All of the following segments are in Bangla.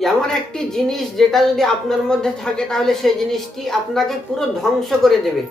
এমন একটি জিনিস যেটা যদি আপনার মধ্যে থাকে, তাহলে সেই জিনিসটি আপনাকে পুরো ধ্বংস করে দেবে।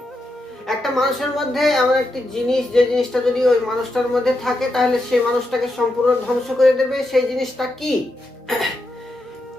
একটা মানুষের মধ্যে এমন একটি জিনিস, যে জিনিসটা যদি ওই মানুষটার মধ্যে থাকে, তাহলে সেই মানুষটাকে সম্পূর্ণ ধ্বংস করে দেবে। সেই জিনিসটা কি?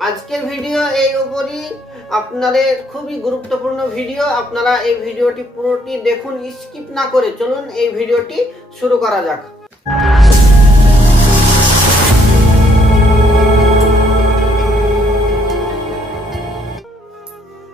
আজকের ভিডিও এই উপরই। আপনাদের খুবই গুরুত্বপূর্ণ ভিডিও। আপনারা এই ভিডিওটি পুরোটি দেখুন, স্কিপ না করে চলুন, এই ভিডিওটি শুরু করা যাক।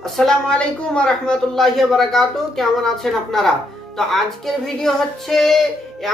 আসসালামু আলাইকুম রহমতুল্লাহ বারাকাত। কেমন আছেন আপনারা? তো আজকের ভিডিও হচ্ছে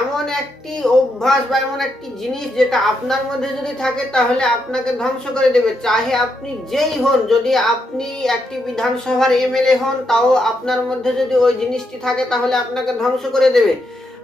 এমন একটি অভ্যাস বা এমন একটি জিনিস যেটা আপনার মধ্যে যদি থাকে, তাহলে আপনাকে ধ্বংস করে দেবে। চাহে আপনি যেই হন, যদি আপনি একটি বিধানসভার এমএলএ হন, তাও আপনার মধ্যে যদি ওই জিনিসটি থাকে, তাহলে আপনাকে ধ্বংস করে দেবে।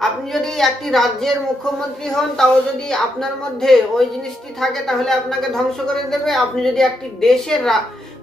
আপনি যদি একটি রাজ্যের মুখ্যমন্ত্রী হন, তাও যদি আপনার মধ্যে ওই জিনিসটি থাকে, তাহলে আপনাকে ধ্বংস করে দেবে। আপনি যদি একটি দেশের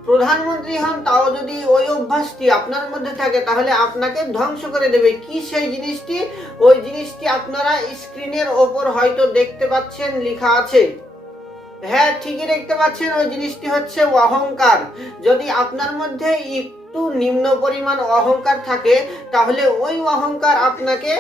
প্রধানমন্ত্রী হন, তাও যদি ওই অভ্যাসটি আপনার মধ্যে থাকে, তাহলে আপনাকে ধ্বংস করে দেবে। কি সেই জিনিসটি? ওই জিনিসটি আপনারা স্ক্রিনের ওপর হয়তো দেখতে পাচ্ছেন, লেখা আছে। হ্যাঁ ঠিকই দেখতে পাচ্ছেন, ওই জিনিসটি হচ্ছে অহংকার। যদি আপনার মধ্যে একটু নিম্ন পরিমাণ অহংকার থাকে, তাহলে ওই অহংকার আপনাকে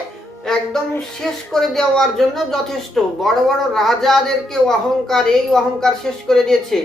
একদম শেষ করে দেওয়ার জন্য যথেষ্ট। বড় বড় রাজাদেরকে অহংকার, এই অহংকার শেষ করে দিয়েছে।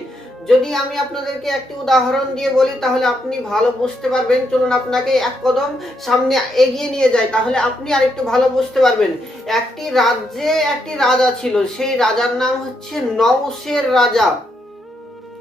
যদি আমি আপনাদেরকে একটি উদাহরণ দিয়ে বলি, তাহলে আপনি ভালো বুঝতে পারবেন। চলুন আপনাকে এক কদম সামনে এগিয়ে নিয়ে যাই, তাহলে আপনি আরেকটু ভালো বুঝতে পারবেন। একটি রাজ্যে একটি রাজা ছিল, সেই রাজার নাম হচ্ছে নওশের রাজা।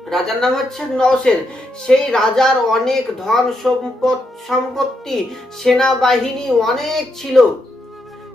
রাজার নাম হচ্ছে নওশের। সেই রাজার অনেক ধন সম্পদ, সম্পত্তি, সেনাবাহিনী অনেক ছিল।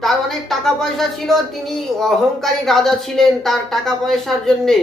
তার অনেক টাকা পয়সা ছিল, তিনি অহংকারী রাজা ছিলেন তার টাকা পয়সার জন্যে।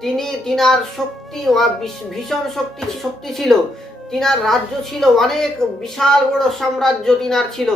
তিনি, তিনার শক্তি ভীষণ শক্তি শক্তি ছিল। তিনার রাজ্য ছিল অনেক, বিশাল বড় সাম্রাজ্য তিনার ছিল।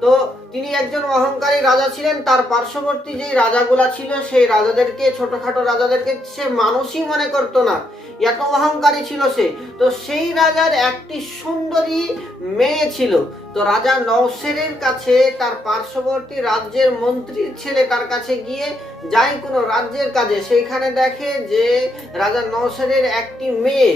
তো তিনি একজন অহংকারী রাজা ছিলেন, তার পার্শ্ববর্তী যেই রাজাগুলা ছিল, সেই রাজাদেরকে, ছোটখাটো রাজাদেরকে সে মানুষই মনে করতো না। এত অহংকারী ছিল সে। তো সেই রাজার একটি সুন্দরী মেয়ে ছিল। তো রাজা নওশেরের কাছে তার পার্শ্ববর্তী রাজ্যের মন্ত্রীর ছেলে তার কাছে গিয়ে যায় কোনো রাজ্যের কাজে। সেইখানে দেখে যে রাজা নওশেরের একটি মেয়ে।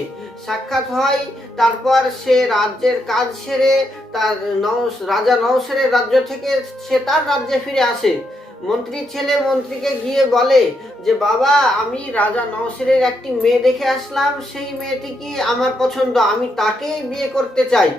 সাক্ষাৎ হয়, তারপর সে রাজ্যের কাজ সেরে তার নওশ রাজা নওশেরের রাজ্য থেকে সে তার রাজ্যে ফিরে আসে। মন্ত্রীর ছেলে মন্ত্রীকে গিয়ে বলে যে, বাবা, আমি রাজা নওশেরের একটি মেয়ে দেখে আসলাম। সেই মেয়েটি কি আমার পছন্দ? আমি তাকেই বিয়ে করতে চাই।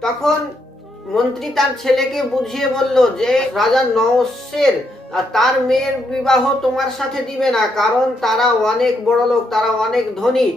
তখন মন্ত্রী তার ছেলেকে বুঝিয়ে বলল যে, রাজা নওশের আর তার মেয়ের বিবাহ তোমার সাথে দিবে না, কারণ তারা অনেক বড় লোক তারা অনেক ধনী।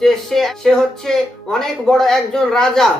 সে সে হচ্ছে অনেক বড় একজন রাজা।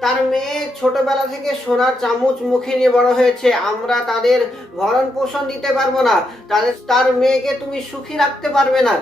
তার মেয়ে ছোটবেলা থেকে সোনার চামচ মুখে নিয়ে বড় হয়েছে। আমরা তাদের ভরণ পোষণ দিতে পারব না। তাদের তার মেয়েকে তুমি সুখী রাখতে পারবে না।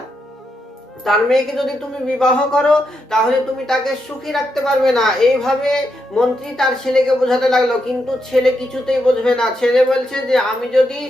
তার মেয়েকে যদি তুমি বিবাহ করো, তাহলে তুমি তাকে সুখী রাখতে পারবে না। এইভাবে মন্ত্রী তার ছেলেকে বোঝাতে লাগল, কিন্তু ছেলে কিছুতেই বুঝবে না। ছেলে বলছে যে, আমি যদি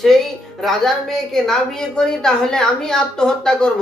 সেই রাজার মেয়েকে না বিয়ে করি, তাহলে আমি আত্মহত্যা করব।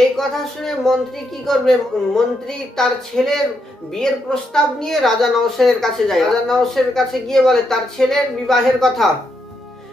এই কথা শুনে মন্ত্রী কি করবে? মন্ত্রী তার ছেলের বিয়ের প্রস্তাব নিয়ে রাজা নওশের কাছে যায়। রাজা নওশের কাছে গিয়ে বলে, তার ছেলের বিবাহের কথা।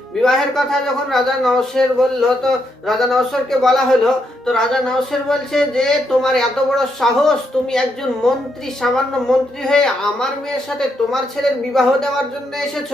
বিবাহের কথা যখন রাজা নওশের বলল, তো রাজা নওশেরকে বলা হলো, তো রাজা নওশের বলছে যে, তোমার এত বড় সাহস, তুমি একজন মন্ত্রী, সামান্য মন্ত্রী হয়ে আমার মেয়ের সাথে তোমার ছেলের বিবাহ দেওয়ার জন্য এসেছ?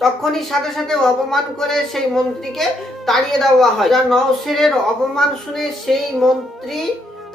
তখনই সাথে সাথে অপমান করে সেই মন্ত্রীকে তাড়িয়ে দেওয়া হয়। রাজা নওশেরের অপমান শুনে সেই মন্ত্রী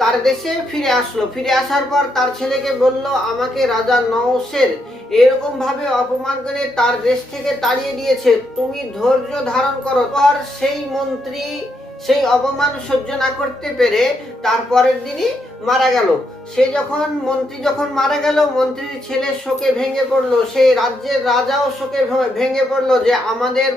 তার দেশে ফিরে আসলো। ফিরে আসার পর তার ছেলেকে বলল, আমাকে রাজা নওশের এরকম ভাবে অপমান করে তার দেশ থেকে তাড়িয়ে দিয়েছে। তুমি ধৈর্য ধারণ করো। পর সেই মন্ত্রী সেই অপমান সহ্য না করতে পেরে তারপরের দিনই মারা গেল। সে যখন, মন্ত্রী যখন মারা গেল, মন্ত্রীর ছেলে শোকে ভেঙে পড়ল। সেই রাজ্যের রাজাও শোকে ভেঙে পড়ল যে আমাদের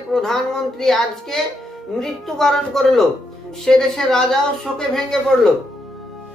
প্রধানমন্ত্রী আজকে মৃত্যুবরণ করল। সে দেশের রাজাও শোকে ভেঙে পড়ল।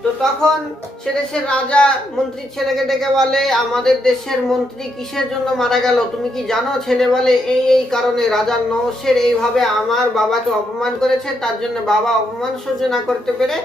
তো তখন সে দেশের রাজা মন্ত্রীর ছেলেকে ডেকে বলে, আমাদের দেশের মন্ত্রী কিসের জন্য মারা গেল? তুমি কি জানো? ছেলে বলে, এই এই কারণে রাজা নওশের এইভাবে আমার বাবাকে অপমান করেছে, তার জন্য বাবা অপমান সহ্য না করতে পেরে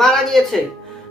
মারা গিয়েছে।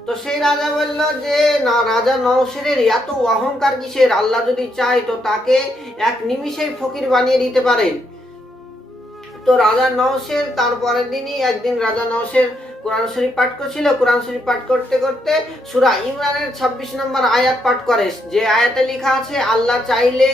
তো সেই রাজা বলল যে, না, রাজা নওশেরের এত অহংকার কিসের? আল্লাহ যদি চায় তো তাকে এক নিমিষেই ফকির বানিয়ে দিতে পারে। তো রাজা নওশের তার পরের দিনই একদিন রাজা নওশের কোরআন শরীফ পাঠ করছিল। কোরআন শরীফ পাঠ করতে করতে সুরা ইমরানের ২৬ নম্বর আয়াত পাঠ করে। যে আয়াতে লেখা আছে, আল্লাহ চাইলে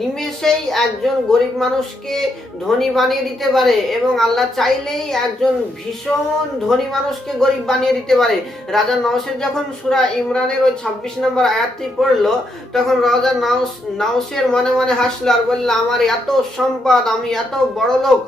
নিমেষেই একজন গরিব মানুষকে ধনী বানিয়ে দিতে পারে এবং আল্লাহ চাইলেই একজন ভীষণ ধনী মানুষকে গরিব বানিয়ে দিতে পারে। রাজা নওশের যখন সুরা ইমরানের ওই ২৬ নম্বর আয়াতটি পড়ল, তখন রাজা নাউস নাউসের মনে মনে হাসলো আর বলল, আমার এত সম্পদ, আমি এত বড় লোক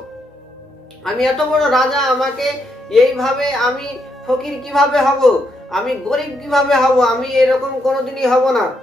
আমি এত বড় রাজা, আমাকে এইভাবে আমি ফকির কীভাবে হব? আমি গরিব কীভাবে হব? আমি এরকম কোনোদিনই হব না।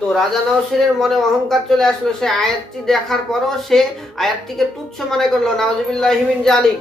তো রাজা নওশিরের মনে অহংকার চলে আসলো। সে আয়াতটি দেখার পরও সে আয়াতটিকে তুচ্ছ মনে করল। নওয়াজবিল্লাহিমিন জালিক।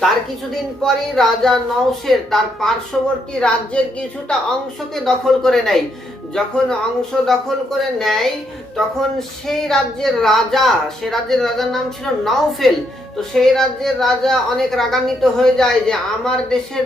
তার কিছুদিন পরই রাজা নওশের তার পার্শ্ববর্তী রাজ্যের কিছুটা অংশকে দখল করে নেয়। যখন অংশ দখল করে নেয়, তখন সেই রাজ্যের রাজা, সে রাজ্যের রাজার নাম ছিল নওফেল। তো সেই রাজ্যের রাজা অনেক রাগান্বিত হয়ে যায় যে, আমার দেশের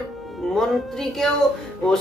মন্ত্রীকেও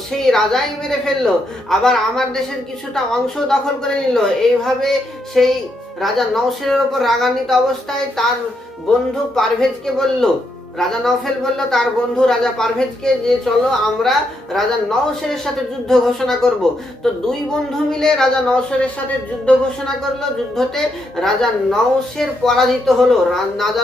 সেই রাজাই মেরে ফেলল। আবার আমার দেশের কিছুটা অংশ দখল করে নিল। এইভাবে সেই রাজা নওশেরের ওপর রাগান্বিত অবস্থায় তার বন্ধু পারভেজকে বলল রাজা নওফেল বলল, তার বন্ধু রাজা পারভেজকে যে চলো, আমরা রাজা নওশেরের সাথে যুদ্ধ ঘোষণা করব। তো দুই বন্ধু মিলে রাজা নওশেরের সাথে যুদ্ধ ঘোষণা করল। যুদ্ধতে রাজা নওশের পরাজিত হলো। রাজা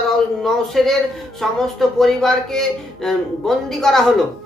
নও- নওশেরের সমস্ত পরিবারকে বন্দি করা হলো।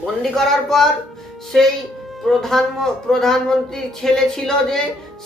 বন্দি করার পর সেই প্রধান প্রধানমন্ত্রীর ছেলে ছিল যে,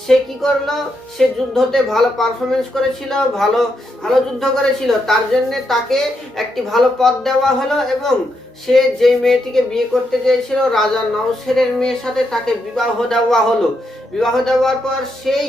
সে কি করল? সে যুদ্ধতে ভালো পারফরমেন্স করেছিল, ভালো ভালো যুদ্ধ করেছিল। তার জন্য তাকে একটি ভালো পদ দেওয়া হলো এবং সে যে মেয়েটিকে বিয়ে করতে চেয়েছিল, রাজা নওশেরের মেয়ের সাথে তাকে বিবাহ দেওয়া হলো। বিবাহ দেওয়ার পর সেই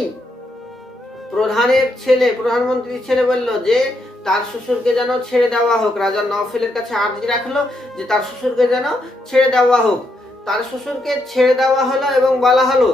প্রধানের ছেলে, প্রধানমন্ত্রীর ছেলে বলল যে, তার শ্বশুরকে যেন ছেড়ে দেওয়া হোক। রাজা নওফেলের কাছে আর্জি রাখল যে, তার শ্বশুরকে যেন ছেড়ে দেওয়া হোক। তার শ্বশুরকে ছেড়ে দেওয়া হলো এবং বলা হলো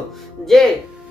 যে,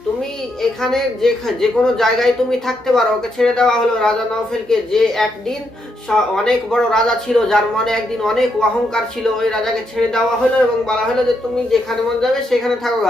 তুমি এখানে যে যে কোনো জায়গায় তুমি থাকতে পারো, ওকে ছেড়ে দেওয়া হলো রাজা নওফেলকে যে একদিন অনেক বড় রাজা ছিল, যার মনে একদিন অনেক অহংকার ছিল, ওই রাজাকে ছেড়ে দেওয়া হলো এবং বলা হলো যে, তুমি যেখানে মন যাবে সেখানে থাকো।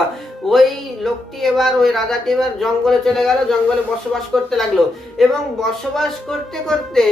ওই লোকটি এবার, ওই রাজাটি এবার জঙ্গলে চলে গেল, জঙ্গলে বসবাস করতে লাগল। এবং বসবাস করতে করতে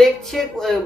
দেখছে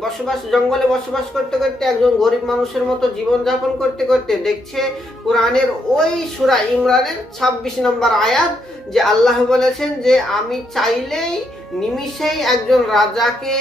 বসবাস, জঙ্গলে বসবাস করতে করতে একজন গরিব মানুষের মতো জীবনযাপন করতে করতে দেখছে কোরআনের ওই সুরা ইমরানের ২৬ নম্বর আয়াত, যে আল্লাহ বলেছেন যে, আমি চাইলেই নিমিষেই একজন রাজাকে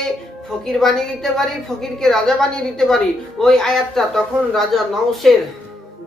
ফকির বানিয়ে দিতে পারি, ফকিরকে রাজা বানিয়ে দিতে পারি। ওই আয়াতটা তখন রাজা নওশের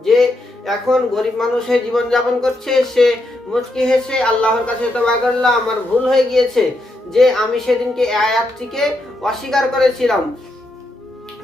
যে এখন গরিব মানুষের জীবনযাপন করছে, সে মুচকি হেসে আল্লাহর কাছে তবা করলাম আমার ভুল হয়ে গিয়েছে, যে আমি সেদিনকে আয়াতটিকে অস্বীকার করেছিলাম।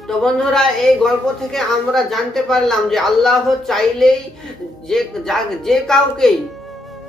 তো বন্ধুরা, এই গল্প থেকে আমরা জানতে পারলাম যে আল্লাহ চাইলেই যা- যে কাউকেই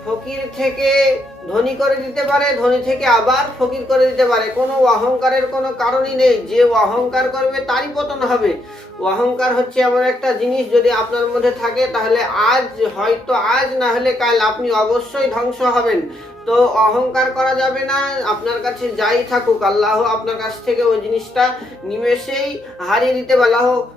ফকির থেকে ধনী করে দিতে পারে, ধনী থেকে আবার ফকির করে দিতে পারে। কোনো অহংকারের কোনো কারণই নেই। যে অহংকার করবে তারই পতন হবে। অহংকার হচ্ছে এমন একটা জিনিস যদি আপনার মধ্যে থাকে, তাহলে আজ হয়তো আজ না হলে কাল আপনি অবশ্যই ধ্বংস হবেন। তো অহংকার করা যাবে না। আপনার কাছে যাই থাকুক, আল্লাহ আপনার কাছ থেকে ওই জিনিসটা নিমেষেই হারিয়ে দিতে পারে আল্লাহ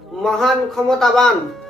মহান ক্ষমতাবান।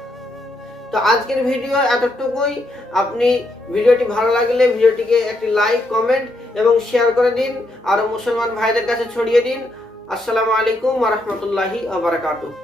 তো আজকের ভিডিও এতটুকুই। আপনি ভিডিওটি ভালো লাগলে ভিডিওটিকে একটি লাইক, কমেন্ট এবং শেয়ার করে দিন। আর মুসলমান ভাইদের কাছে ছড়িয়ে দিন। আসসালামু আলাইকুম ওয়া রাহমাতুল্লাহি ওয়া বারাকাতুহু।